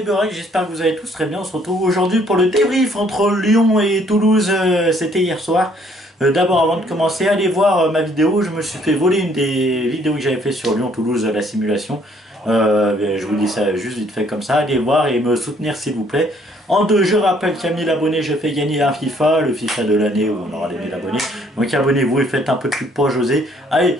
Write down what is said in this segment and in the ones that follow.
soirée, j'espère que vous allez tous très bien. On se retrouve aujourd'hui pour le débrief entre Lyon et Toulouse, euh, c'était hier soir. Euh, d'abord, avant de commencer, allez voir euh, ma vidéo. Je me suis fait voler une des vidéos que j'avais fait sur Lyon-Toulouse, la simulation. je vous dis ça juste vite fait comme ça. Allez voir et me soutenir s'il vous plaît. En deux, je rappelle qu'à 1000 abonnés, je fais gagner un FIFA, le FIFA de l'année où on aura les 1000 abonnés. Donc abonnez-vous et faites un peu de pub pour José. Allez,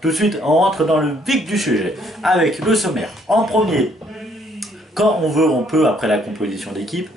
tout de suite, on rentre dans le vif du sujet avec le sommaire. En premier, quand on veut, on peut après la composition d'équipe.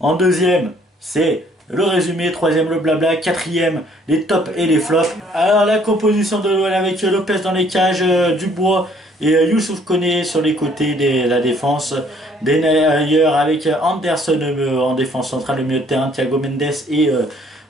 En deuxième, c'est le résumé, troisième le blabla, quatrième les tops et les flops. Alors la composition de l'OL avec Lopez dans les cages, euh, Dubois et euh, Youssouf Koné sur les côtés de la défense. D'ailleurs avec Anderson euh, en défense centrale, le milieu de terrain, Thiago Mendes et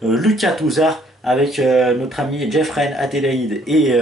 Lucas Touzard avec notre ami Jeffrey Adelaide et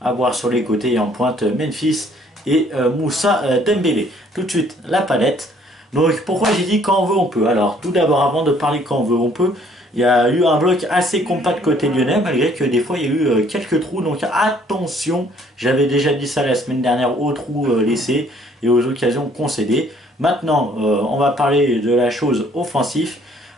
à voir sur les côtés en pointe Memphis et Moussa Dembélé. Tout de suite la palette. Donc pourquoi j'ai dit quand on veut on peut Alors tout d'abord avant de parler quand on veut on peut, il y a eu un bloc assez compact côté lyonnais malgré que des fois il y a eu euh, quelques trous. Donc attention, j'avais déjà dit ça la semaine dernière aux trous euh, laissés et aux occasions concédées. Maintenant euh, on va parler de la chose offensive.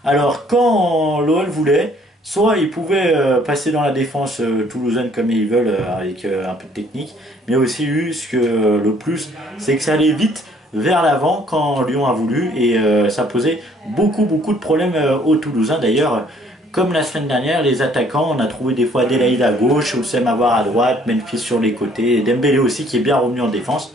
Alors quand l'OL voulait, soit ils pouvaient passer dans la défense toulousaine comme ils veulent avec un peu de technique, mais aussi eu ce que le plus c'est que ça allait vite vers l'avant quand Lyon a voulu et euh, ça posait beaucoup beaucoup de problèmes euh, aux Toulousains d'ailleurs. Comme la semaine dernière, les attaquants, on a trouvé des fois Adelaide à gauche, Oussem Avar à droite, Memphis sur les côtés, Dembélé aussi qui est bien revenu en défense,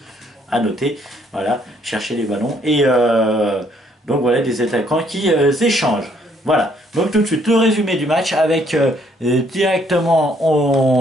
à noter, voilà, chercher les ballons. Et euh, donc voilà, des attaquants qui échangent. Voilà, donc tout de suite le résumé du match avec directement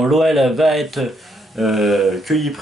l'OL va être cueilli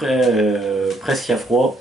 presque à froid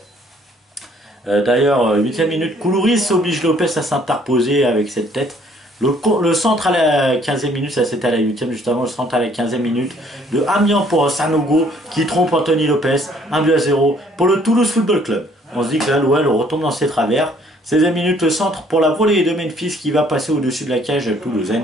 euh, d'ailleurs, 8 euh, minute, Koulouris oblige Lopez à s'interposer avec cette tête. Le, centre à la 15e minute, ça c'était à la 8e juste avant, le centre à la 15e minute de Amiens pour Sanogo qui trompe Anthony Lopez, 1 but à 0 pour le Toulouse Football Club. On se dit que là l'OL retombe dans ses travers. 16e minute, le centre pour la volée de Memphis qui va passer au-dessus de la cage toulousaine.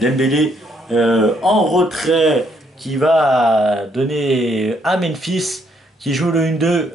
Dembélé euh, en retrait qui va donner à Memphis qui joue le 1-2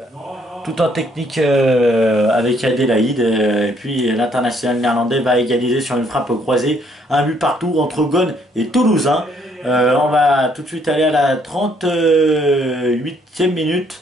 tout en technique euh, avec Adélaïde. Euh, et puis l'international néerlandais va égaliser sur une frappe croisée. Un but partout entre Gon et Toulousain. On va tout de suite aller à la 38e minute.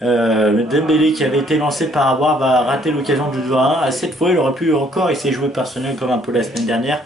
Le Dembélé qui avait été lancé par avoir va rater l'occasion du 2 1. À cette fois, il aurait pu encore essayer de jouer personnel comme un peu la semaine dernière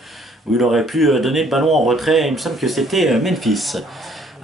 où il aurait pu donner le ballon en retrait. Il me semble que c'était Memphis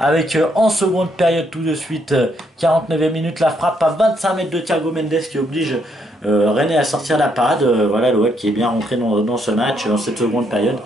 avec euh, en seconde période tout de suite 49e euh, minute la frappe à 25 mètres de Thiago Mendes qui oblige euh, René à sortir la parade. voilà l'OL qui est bien rentré dans, ce match dans cette seconde période.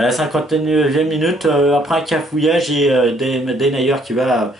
À la 59e minute, après un cafouillage et Denayer qui va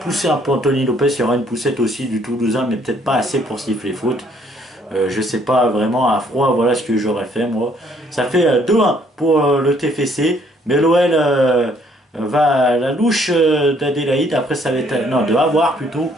pousser un peu Anthony Lopez, il y aura une poussette aussi du Toulousain, mais peut-être pas assez pour siffler faute. Euh, je sais pas vraiment à froid, voilà ce que j'aurais fait moi. Ça fait 2-1 pour le TFC, mais l'OL va la louche euh, d'Adélaïde. Après, ça va être. Non, de avoir plutôt.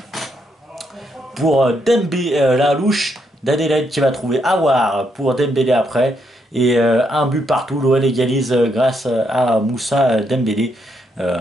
Pour euh, euh, la louche d'Adélaïde qui va trouver Awar pour Dembélé après. Et un but partout. L'OL égalise grâce à Moussa Dembélé.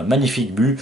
magnifique but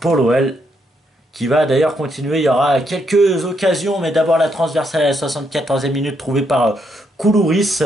pour l'OL qui va d'ailleurs continuer. Il y aura quelques occasions, mais d'abord la transversale à la 74e minute trouvée par Koulouris.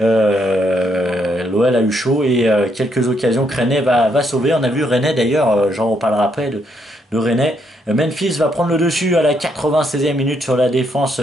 Euh, L'OL a eu chaud et euh, quelques occasions que René va, va sauver. On a vu René d'ailleurs, euh, j'en reparlerai après de, de René. Memphis va prendre le dessus à la 96e minute sur la défense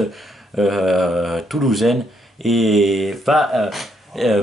toulousaine et va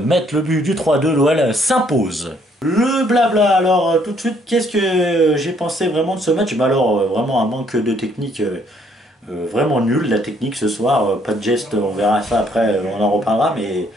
mettre le but du 3-2. L'OL s'impose. Le blabla, alors tout de suite, qu'est-ce que j'ai pensé vraiment de ce match? Bah Alors, vraiment un manque de technique euh, vraiment nul la technique ce soir. Euh, pas de geste, on verra ça après, euh, on en reparlera. Mais,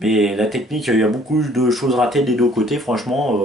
mais la technique, il y a beaucoup de choses ratées des deux côtés. Franchement,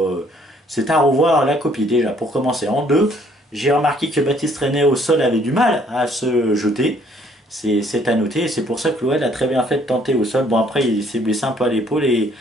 c'est à revoir la copie déjà pour commencer. En deux, j'ai remarqué que Baptiste René au sol avait du mal à se jeter. C'est à noter. C'est pour ça que l'OL a très bien fait de tenter au sol. Bon, après, il s'est blessé un peu à l'épaule et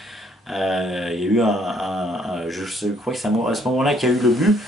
euh, il y a eu un, je crois que c'est à ce moment-là qu'il y a eu le but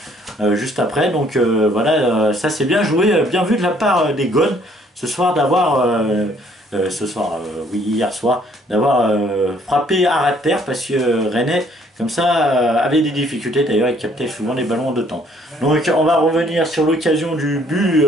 euh, juste après. Donc euh, voilà, ça c'est bien joué, bien vu de la part des Gones ce soir d'avoir, ce soir, oui hier soir, d'avoir frappé à terre parce que René comme ça avait des difficultés d'ailleurs il captait souvent les ballons deux temps. Donc on va revenir sur l'occasion du but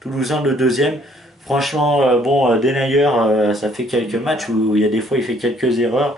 toulousain le deuxième Franchement, bon, Denayer, ça fait quelques matchs où il y a des fois il fait quelques erreurs.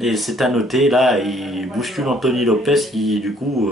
Et c'est à noter, là, il bouscule Anthony Lopez qui, du coup,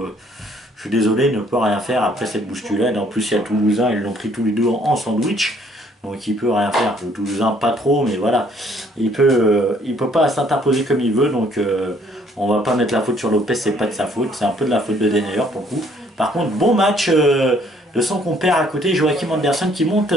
je suis désolé, ne peut rien faire après cette bousculade. En plus, il y a Toulousain, ils l'ont pris tous les deux en sandwich. Donc il peut rien faire. Le Toulousain, pas trop, mais voilà. Il peut, euh, peut pas s'interposer comme il veut. Donc euh, on va pas mettre la faute sur Lopez, c'est pas de sa faute. C'est un peu de la faute de Denayer pour le coup. Par contre, bon match euh, de son compère à côté, Joachim Anderson, qui monte.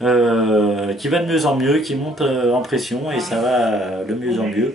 Qui va de mieux en mieux, qui monte en pression et ça va de mieux en mieux.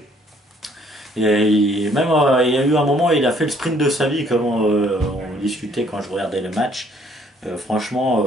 Et même il y a eu un moment où il a fait le sprint de sa vie, comme on, discutait quand je regardais le match. franchement,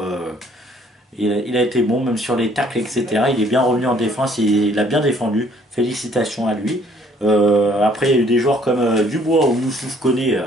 il a, été bon, même sur les tacles, etc. Il est bien revenu en défense, il, il a bien défendu. Félicitations à lui. Euh, après, il y a eu des joueurs comme euh, Dubois ou Youssouf Koné. Euh,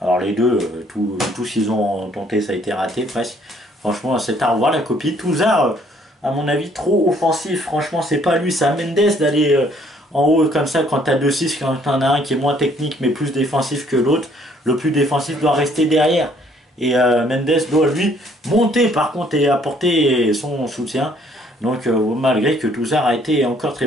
alors les deux, tous tous ils ont tenté, ça a été raté presque. Franchement, c'est à revoir la copie. Touzard, à mon avis, trop offensif. Franchement, c'est pas lui, c'est à Mendes d'aller en haut comme ça quand t'as 2-6, quand t'en as un qui est moins technique mais plus défensif que l'autre. Le plus défensif doit rester derrière. Et euh, Mendes doit lui monter par contre et apporter son soutien. Donc euh, malgré que Touzard a été encore très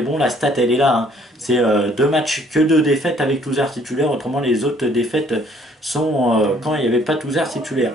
bon, la stat elle est là. Hein. C'est euh, deux matchs que deux défaites avec Touzard titulaire. Autrement les autres défaites sont quand il n'y avait pas Touzard titulaire.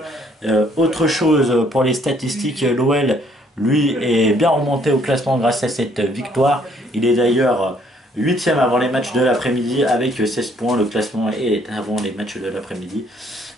autre chose pour les statistiques, l'OL lui est bien remonté au classement grâce à cette victoire. Il est d'ailleurs 8 avant les matchs de l'après-midi avec 16 points. Le classement est avant les matchs de l'après-midi.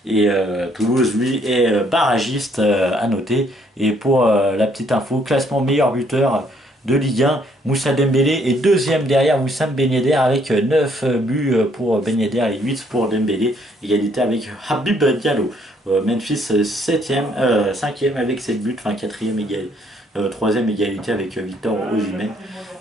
Et euh, Toulouse, lui, est euh, barragiste euh, à noter. Et pour la petite info, classement meilleur buteur de Ligue 1, Moussa Dembélé est deuxième derrière Wissam Ben avec 9 buts pour Ben et 8 pour Dembélé. Égalité avec Habib Diallo. Memphis 7e, 5e avec 7 buts, enfin 4e égalité. 3e égalité avec Victor Osimhen.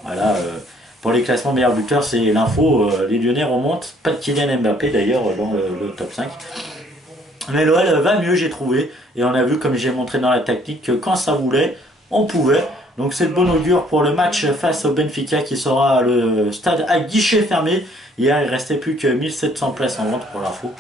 Voilà, pour les classements meilleurs buteurs, c'est l'info. les Lyonnais remontent. Pas de Kylian Mbappé d'ailleurs dans le, top 5. Mais l'OL va mieux, j'ai trouvé. Et on a vu, comme j'ai montré dans la tactique, que quand ça voulait, on pouvait. Donc c'est de bon augure pour le match face au Benfica qui sera le stade à guichet fermé. Hier, il restait plus que 1700 places en vente pour l'info.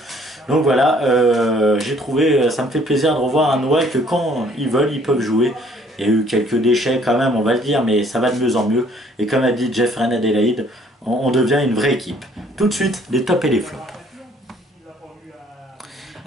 Donc voilà, euh, j'ai trouvé, ça me fait plaisir de revoir un OL que quand ils veulent, ils peuvent jouer. Il y a eu quelques déchets quand même, on va le dire, mais ça va de mieux en mieux. Et comme a dit Jeffrey Adelaide, on devient une vraie équipe. Tout de suite, les tops et les flops.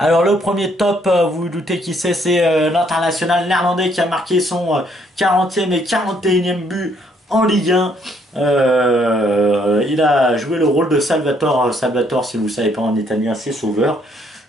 Alors le premier top, euh, vous vous doutez qui c'est, c'est euh, l'international néerlandais qui a marqué son 40e euh, et 41e but en Ligue 1. il a joué le rôle de Salvatore. Salvatore, si vous ne savez pas en italien, c'est sauveur.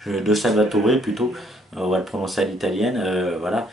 De Salvatore plutôt. On va le prononcer à l'italienne. voilà.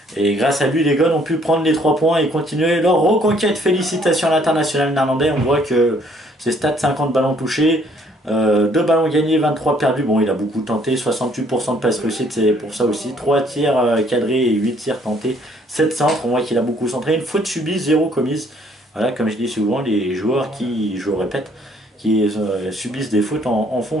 Et grâce à lui, les gars ont pu prendre les 3 points et continuer leur reconquête. Félicitations à l'international néerlandais. On voit que c'est stats 50 ballons touchés, euh, deux ballons gagnés, 23 perdus. Bon, il a beaucoup tenté. 68% de passes réussites, c'est pour ça aussi. 3 tirs euh, cadrés et 8 tirs tentés. 7 centres, on voit qu'il a beaucoup centré. Une faute subie, 0 commise. Voilà, comme je dis souvent, les joueurs qui, je répète, qui euh, subissent des fautes en, font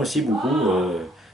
aussi beaucoup.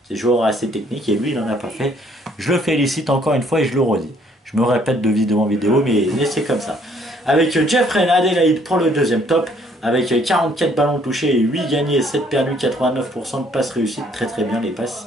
c'est joueurs assez techniques et lui, il n'en a pas fait. Je le félicite encore une fois et je le redis. Je me répète de vidéo en vidéo, mais c'est comme ça. Avec Jeffrey Adelaide pour le deuxième top avec 44 ballons touchés et 8 gagnés, 7 perdus, 89% de passes réussites, très très bien les passes.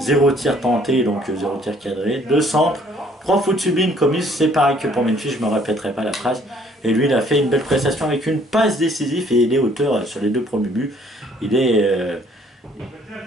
0 tir tenté, donc 0 tir cadré, 2 centres, 3 fautes sublimes commises, c'est pareil que pour Memphis, je ne me répéterai pas la phrase. Et lui, il a fait une belle prestation avec une passe décisive et il est auteur sur les deux premiers buts. Il est, euh,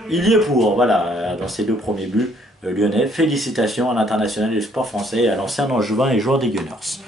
il y est pour, voilà, dans ses deux premiers buts. Euh, lyonnais, félicitations à l'international du sport français à l'ancien Angevin et joueur des Gunners.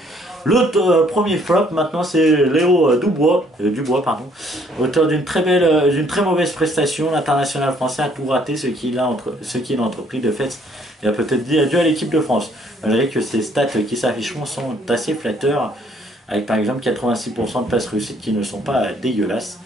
L'autre euh, premier flop maintenant c'est Léo euh, Dubois, euh, Dubois pardon, auteur d'une très belle, d'une très mauvaise prestation. L'international français a tout raté, ce qu'il a, entre, ce qu'il a entrepris de fait. Il a peut-être dit adieu à l'équipe de France, malgré que ses stats qui s'afficheront sont assez flatteurs, avec par exemple 86% de passes réussites qui ne sont pas dégueulasses.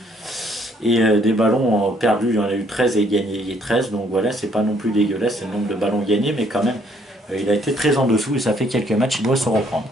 Et des ballons perdus, il y en a eu 13 et gagné 13, donc voilà, c'est pas non plus dégueulasse, c'est le nombre de ballons gagnés, mais quand même, il a été très en dessous et ça fait quelques matchs, il doit se reprendre.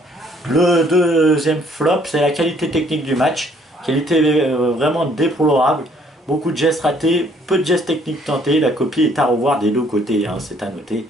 Le deuxième flop, c'est la qualité technique du match. Qualité euh, vraiment déplorable. Beaucoup de gestes ratés, peu de gestes techniques tentés. La copie est à revoir des deux côtés, hein, c'est à noter.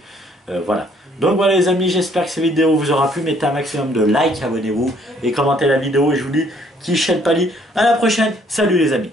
Euh, voilà. Donc voilà les amis, j'espère que cette vidéo vous aura plu. Mettez un maximum de likes, abonnez-vous et commentez la vidéo. Et je vous dis, qui Pali. À la prochaine. Salut les amis.